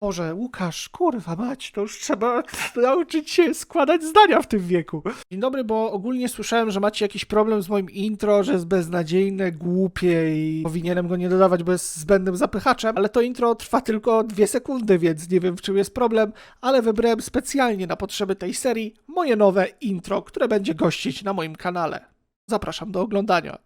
Boże, Łukasz, kurwa mać, to już trzeba nauczyć się składać zdania w tym wieku. Dzień dobry, bo ogólnie słyszałem, że macie jakiś problem z moim intro, że jest beznadziejne, głupie i powinienem go nie dodawać, bo jest zbędnym zapychaczem, ale to intro trwa tylko dwie sekundy, więc nie wiem w czym jest problem, ale wybrałem specjalnie na potrzeby tej serii moje nowe intro, które będzie gościć na moim kanale. Zapraszam do oglądania.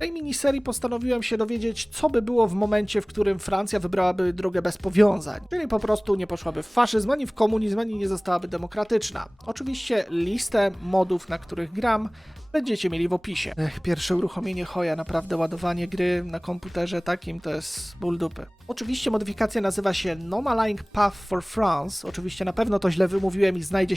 Tej miniserii postanowiłem się dowiedzieć, co by było w momencie, w którym Francja wybrałaby drogę bez powiązań. Czyli po prostu nie poszłaby w faszyzm, ani w komunizm, ani nie zostałaby demokratyczna. Oczywiście listę modów, na których gram, będziecie mieli w opisie. Ech, pierwsze uruchomienie hoja, naprawdę ładowanie gry na komputerze takim to jest ból dupy. Oczywiście modyfikacja nazywa się Nomaling Path for France. Oczywiście na pewno to źle wymówiłem i znajdzie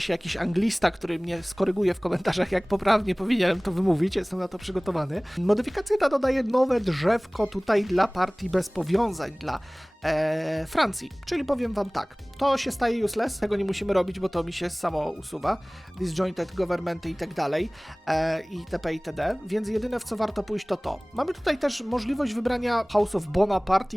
się jakiś anglista, który mnie skoryguje w komentarzach, jak poprawnie powinienem to wymówić. Jestem na to przygotowany. Modyfikacja ta dodaje nowe drzewko tutaj dla partii bez powiązań, dla e, Francji. Czyli powiem wam tak, to się staje useless, tego nie musimy robić, bo to mi się samo usuwa. Disjointed governmenty i tak dalej, e, itp. itd. Więc jedyne w co warto pójść to to. Mamy tutaj też możliwość wybrania House of Bonaparte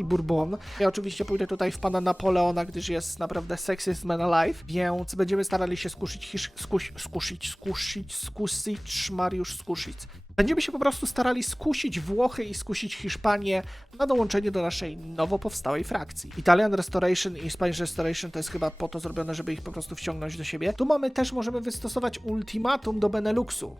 i Bourbon. Ja oczywiście pójdę tutaj w pana Napoleona, gdyż jest naprawdę sexiest man alive, więc będziemy starali się skuszyć, hisz, skuś, skuszyć, skuszyć, skusić, Mariusz skuszyć. Będziemy się po prostu starali skusić Włochy i skusić Hiszpanię na dołączenie do naszej nowo powstałej frakcji. Italian Restoration i Spanish Restoration to jest chyba po to zrobione, żeby ich po prostu wciągnąć do siebie. Tu mamy też, możemy wystosować ultimatum do Beneluxu,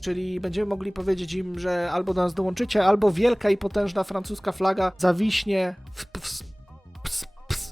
czyli będziemy mogli powiedzieć im, że albo do nas dołączycie, albo wielka i potężna francuska flaga zawiśnie w, w,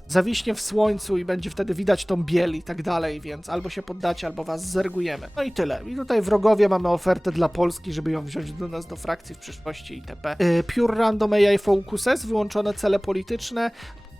zawiśnie w słońcu i będzie wtedy widać tą biel i tak dalej, więc albo się poddacie, albo was zergujemy. No i tyle. I tutaj wrogowie mamy ofertę dla Polski, żeby ją wziąć do nas do frakcji w przyszłości itp. Yy, Pure Random AI Focuses, wyłączone cele polityczne,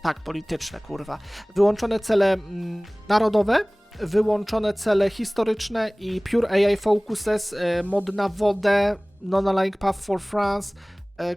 tak, polityczne, kurwa. Wyłączone cele mm, narodowe, wyłączone cele historyczne i Pure AI Focuses, y, mod na wodę, Non-Aligned Path for France,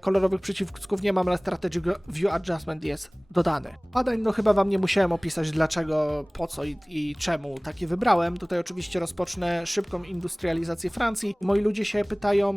kolorowych przycisków nie mam, ale Strategic View Adjustment jest dodany. Badań, no chyba wam nie musiałem opisać dlaczego, po co i, i czemu takie wybrałem. Tutaj oczywiście rozpocznę szybką industrializację Francji. Moi ludzie się pytają,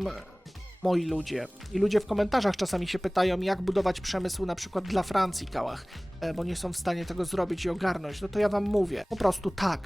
moi ludzie i ludzie w komentarzach czasami się pytają, jak budować przemysł na przykład dla Francji, kałach, e, bo nie są w stanie tego zrobić i ogarnąć. No to ja wam mówię, po prostu tak.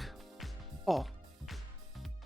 O,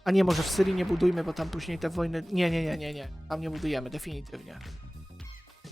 a nie, może w Syrii nie budujmy, bo tam później te wojny. Nie, nie, nie, nie, nie. Tam nie budujemy, definitywnie.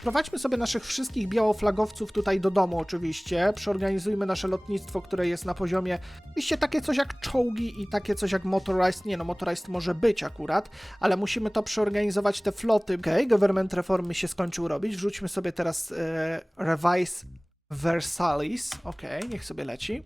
Prowadźmy sobie naszych wszystkich białoflagowców tutaj do domu, oczywiście. Przeorganizujmy nasze lotnictwo, które jest na poziomie. Oczywiście takie coś jak czołgi i takie coś jak motorized. Nie no, motorized może być akurat, ale musimy to przeorganizować te floty. Okej, okay, government reformy się skończył robić. Wrzućmy sobie teraz e, Revise Versailles. Okej, okay, niech sobie leci.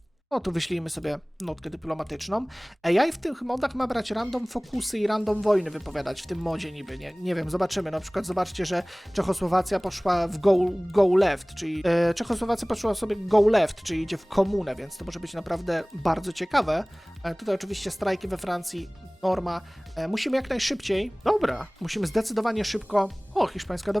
No tu wyślijmy sobie notkę dyplomatyczną. AI w tych modach ma brać random fokusy i random wojny wypowiadać w tym modzie niby, nie, nie wiem, zobaczymy. Na przykład zobaczcie, że Czechosłowacja poszła w go, go left, czyli e, Czechosłowacja poszła sobie go left, czyli idzie w komunę, więc to może być naprawdę bardzo ciekawe. E, tutaj oczywiście strajki we Francji, norma. E, musimy jak najszybciej, dobra, musimy zdecydowanie szybko, o, hiszpańska do,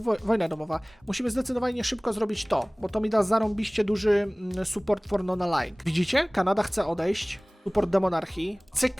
wojna domowa, musimy zdecydowanie szybko zrobić to, bo to mi da zarąbiście duży mm, support for non-aligned. Widzicie? Kanada chce odejść, support demonarchii, cyk,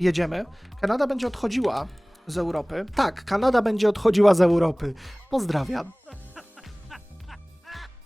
jedziemy. Kanada będzie odchodziła z Europy. Tak, Kanada będzie odchodziła z Europy. Pozdrawiam.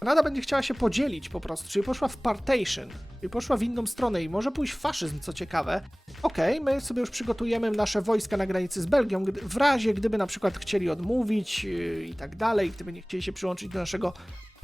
Kanada będzie chciała się podzielić po prostu, czyli poszła w partition, czyli poszła w inną stronę i może pójść faszyzm, co ciekawe. Okej, okay, my sobie już przygotujemy nasze wojska na granicy z Belgią, gdy, w razie gdyby na przykład chcieli odmówić yy, i tak dalej, gdyby nie chcieli się przyłączyć do naszego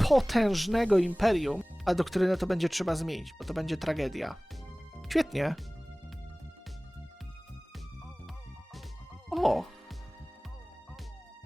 potężnego imperium, a doktrynę to będzie trzeba zmienić, bo to będzie tragedia. Świetnie. O!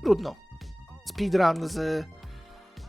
Trudno. Speedrun z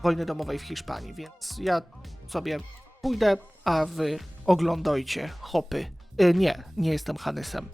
wojny domowej w Hiszpanii, więc ja sobie pójdę, a wy oglądajcie hopy. Y, nie, nie jestem Hanysem.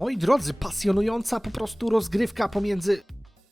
Moi drodzy, pasjonująca po prostu rozgrywka pomiędzy.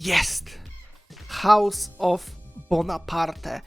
Jest! House of Bonaparte.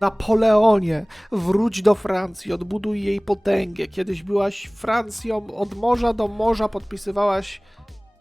Napoleonie, wróć do Francji, odbuduj jej potęgę. Kiedyś byłaś Francją od morza do morza, podpisywałaś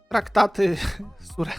traktaty. Które...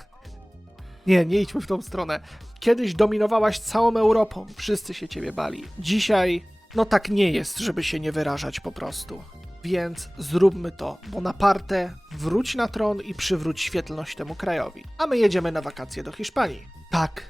Nie, nie idźmy w tą stronę. Kiedyś dominowałaś całą Europą, wszyscy się ciebie bali. Dzisiaj No tak nie jest, żeby się nie wyrażać po prostu. Więc zróbmy to. Bonaparte, wróć na tron i przywróć świetlność temu krajowi. A my jedziemy na wakacje do Hiszpanii. Tak,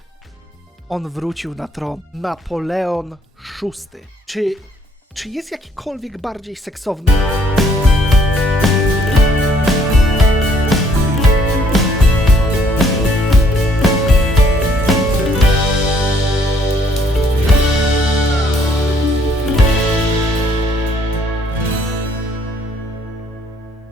on wrócił na tron. Napoleon VI. Czy, czy jest jakikolwiek bardziej seksowny?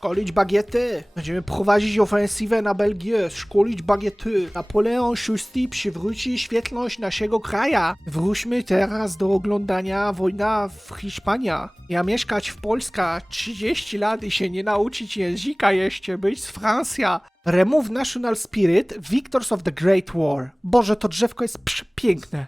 Szkolić bagiety. Będziemy prowadzić ofensywę na Belgię. Szkolić bagiety. Napoleon VI przywróci świetność naszego kraja. Wróćmy teraz do oglądania wojna w Hiszpanii. Ja mieszkać w Polsce 30 lat i się nie nauczyć języka jeszcze, być z Francja. Remove national spirit, victors of the Great War. Boże, to drzewko jest przepiękne.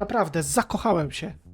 Naprawdę, zakochałem się.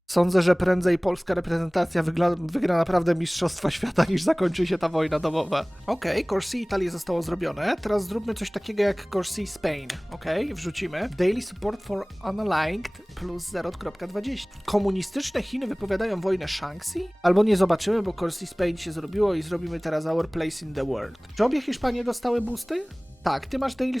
Sądzę, że prędzej polska reprezentacja wygla- wygra naprawdę Mistrzostwa Świata, niż zakończy się ta wojna domowa. Okej, okay, Corsi Italii zostało zrobione. Teraz zróbmy coś takiego jak Corsi Spain. Okej, wrzucimy. Daily support for unaligned plus 0.20. Komunistyczne Chiny wypowiadają wojnę Shanxi? Albo nie zobaczymy, bo Corsi Spain się zrobiło i zrobimy teraz our place in the world. Czy obie Hiszpanie dostały boosty? Tak, ty masz daily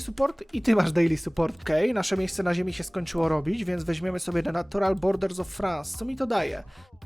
support i ty masz daily support. Okej, okay, nasze miejsce na ziemi się skończyło robić, więc weźmiemy sobie The Natural Borders of France. Co mi to daje?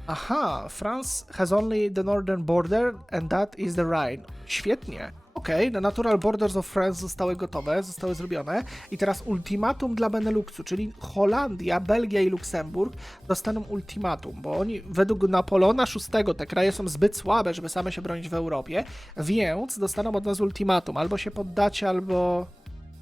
Aha, France has only the northern border and that is the Rhine. Świetnie. Okej, okay, Natural Borders of France zostały gotowe, zostały zrobione. I teraz ultimatum dla Beneluxu, czyli Holandia, Belgia i Luksemburg dostaną ultimatum, bo oni według Napoleona VI te kraje są zbyt słabe, żeby same się bronić w Europie, więc dostaną od nas ultimatum. Albo się poddacie, albo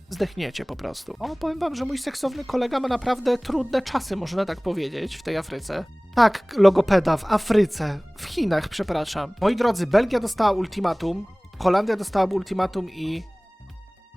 zdechniecie po prostu. O, powiem wam, że mój seksowny kolega ma naprawdę trudne czasy, można tak powiedzieć, w tej Afryce. Tak, logopeda, w Afryce, w Chinach, przepraszam. Moi drodzy, Belgia dostała ultimatum, Holandia dostała ultimatum i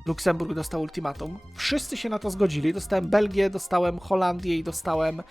Luksemburg dostał ultimatum. Wszyscy się na to zgodzili. Dostałem Belgię, dostałem Holandię i dostałem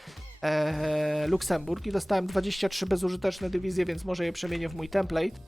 e, Luksemburg i dostałem 23 bezużyteczne dywizje, więc może je przemienię w mój template.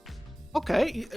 Ok,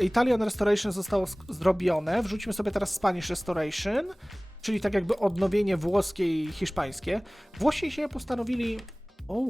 Italian Restoration zostało zrobione. Wrzućmy sobie teraz Spanish Restoration, czyli tak jakby odnowienie włoskie i hiszpańskie. Włosi się postanowili... O,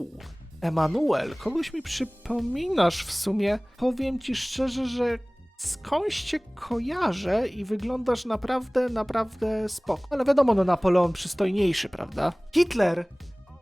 Emanuel, kogoś mi przypominasz w sumie. Powiem ci szczerze, że skądś cię kojarzę i wyglądasz naprawdę, naprawdę spoko. Ale wiadomo, no Napoleon przystojniejszy, prawda? Hitler!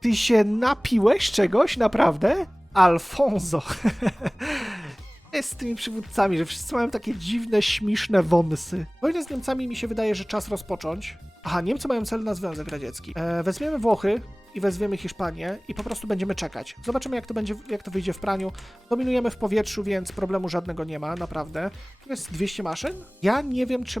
Ty się napiłeś czegoś, naprawdę? Alfonso! z tymi przywódcami, że wszyscy mają takie dziwne, śmieszne wąsy. Wojnę z Niemcami mi się wydaje, że czas rozpocząć. Aha, Niemcy mają cel na Związek Radziecki. E, wezmiemy Włochy i wezwiemy Hiszpanię i po prostu będziemy czekać. Zobaczymy, jak to będzie, jak to wyjdzie w praniu. Dominujemy w powietrzu, więc problemu żadnego nie ma, naprawdę. Tu jest 200 maszyn. Ja nie wiem, czy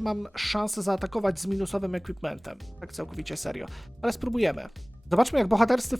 mam szansę zaatakować z minusowym equipmentem. Tak całkowicie serio. Ale spróbujemy. Zobaczmy, jak bohaterscy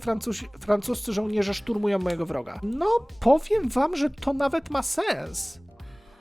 francuscy żołnierze szturmują mojego wroga. No, powiem wam, że to nawet ma sens.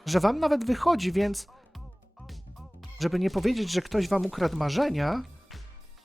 Że wam nawet wychodzi, więc... Żeby nie powiedzieć, że ktoś wam ukradł marzenia,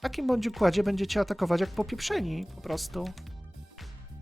takim bądź układzie będziecie atakować jak popieprzeni, po prostu.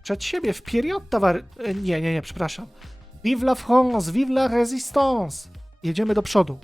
Przed siebie, w period towar... Nie, nie, nie, przepraszam. Vive la France, vive la résistance! Jedziemy do przodu.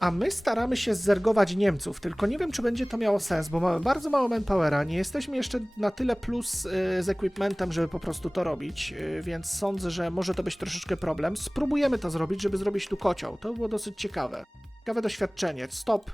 A my staramy się zergować Niemców, tylko nie wiem, czy będzie to miało sens, bo mamy bardzo mało manpowera, nie jesteśmy jeszcze na tyle plus y, z equipmentem, żeby po prostu to robić, y, więc sądzę, że może to być troszeczkę problem. Spróbujemy to zrobić, żeby zrobić tu kocioł. To było dosyć ciekawe. Ciekawe doświadczenie. Stop.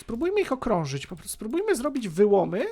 Spróbujmy ich okrążyć, po prostu spróbujmy zrobić wyłomy,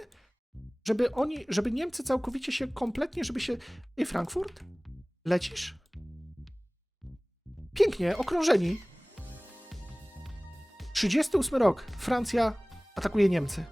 żeby oni, żeby Niemcy całkowicie się kompletnie, żeby się... Ej, Frankfurt? Lecisz? Pięknie, okrążeni. 38 rok. Francja atakuje Niemcy.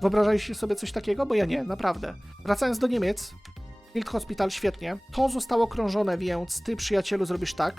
Wyobrażaliście sobie coś takiego? Bo ja nie, naprawdę. Wracając do Niemiec, Field Hospital świetnie. To zostało krążone, więc ty, przyjacielu, zrobisz tak,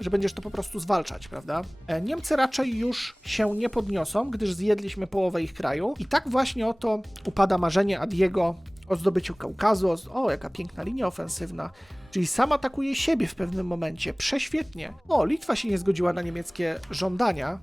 że będziesz to po prostu zwalczać, prawda? E, Niemcy raczej już się nie podniosą, gdyż zjedliśmy połowę ich kraju. I tak właśnie oto upada marzenie Adiego o zdobyciu Kaukazu. O, jaka piękna linia ofensywna. Czyli sam atakuje siebie w pewnym momencie. Prześwietnie. O, Litwa się nie zgodziła na niemieckie żądania.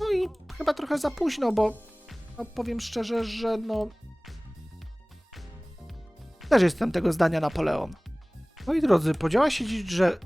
No i chyba trochę za późno, bo no, powiem szczerze, że no. Też jestem tego zdania Napoleon. Moi drodzy, podziała się dziś, że...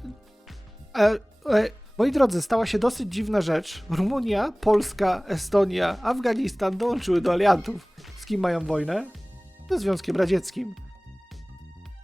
E, e, moi drodzy, stała się dosyć dziwna rzecz. Rumunia, Polska, Estonia, Afganistan dołączyły do aliantów. Z kim mają wojnę? Ze Związkiem Radzieckim.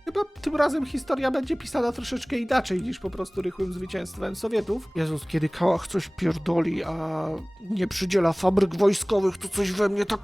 Chyba tym razem historia będzie pisana troszeczkę inaczej niż po prostu rychłym zwycięstwem Sowietów. Jezus, kiedy Kałach coś pierdoli, a nie przydziela fabryk wojskowych, to coś we mnie tak...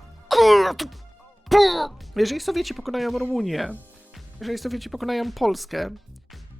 to- Jeżeli Sowieci pokonają Rumunię, jeżeli Sowieci pokonają Polskę,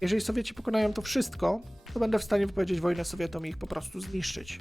jeżeli Sowieci pokonają to wszystko, to będę w stanie wypowiedzieć wojnę Sowietom i ich po prostu zniszczyć.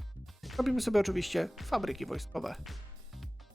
Robimy sobie oczywiście fabryki wojskowe.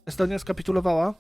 Estonia skapitulowała.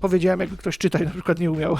Powiedziałem, jakby ktoś czytać na przykład nie umiał.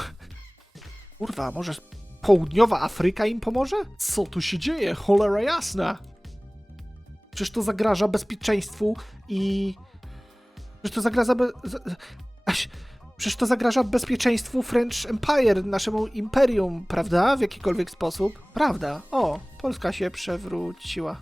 Kurwa, może południowa Afryka im pomoże? Co tu się dzieje? Cholera jasna! Przecież to zagraża bezpieczeństwu i... Przecież to zagraża... Be... Przecież to zagraża bezpieczeństwu French Empire, naszemu imperium, prawda? W jakikolwiek sposób. Prawda. O, Polska się przewróciła.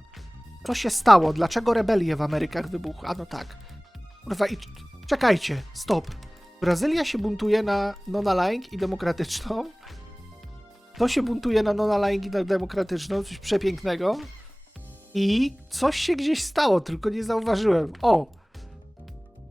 Co się stało? Dlaczego rebelie w Amerykach wybuchły? A no tak. Kurwa, i czekajcie, stop. Brazylia się buntuje na non-aligned i demokratyczną. To się buntuje na non-aligned i na demokratyczną, coś przepięknego. I coś się gdzieś stało, tylko nie zauważyłem. O!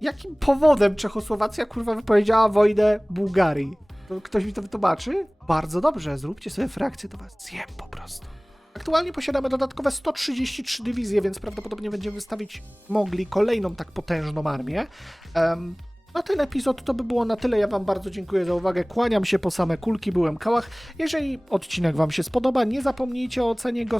Jakim powodem Czechosłowacja kurwa wypowiedziała wojnę Bułgarii? To ktoś mi to wytłumaczy? Bardzo dobrze, zróbcie sobie frakcję, to was zjem po prostu. Aktualnie posiadamy dodatkowe 133 dywizje, więc prawdopodobnie będziemy wystawić mogli kolejną tak potężną armię. Em, na ten epizod to by było na tyle. Ja Wam bardzo dziękuję za uwagę. Kłaniam się po same kulki, byłem Kałach. Jeżeli odcinek Wam się spodoba, nie zapomnijcie o ocenie go,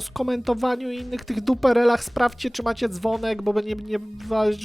skomentowaniu i innych tych duperelach. Sprawdźcie, czy macie dzwonek, bo nie, nie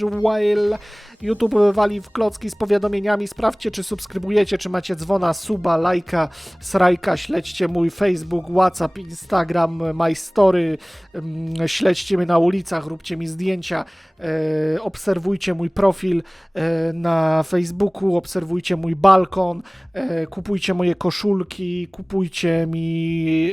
while YouTube wali w klocki z powiadomieniami. Sprawdźcie, czy subskrybujecie, czy macie dzwona, suba, lajka, srajka. Śledźcie mój Facebook, WhatsApp, Instagram, My Story. Ym, Śledźcie mnie na ulicach, róbcie mi zdjęcia. E, obserwujcie mój profil e, na Facebooku, obserwujcie mój balkon, e, kupujcie moje koszulki, kupujcie mi.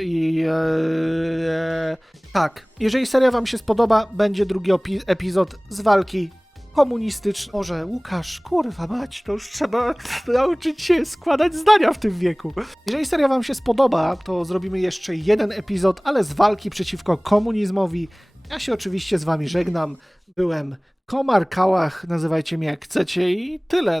I, e, e, tak, jeżeli seria Wam się spodoba, będzie drugi epizod z walki komunistycznej. Może Łukasz, kurwa mać, to już trzeba nauczyć się składać zdania w tym wieku. Jeżeli seria Wam się spodoba, to zrobimy jeszcze jeden epizod, ale z walki przeciwko komunizmowi. Ja się oczywiście z Wami żegnam. Byłem Komar Kałach, nazywajcie mnie jak chcecie i tyle,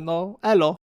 no. Elo.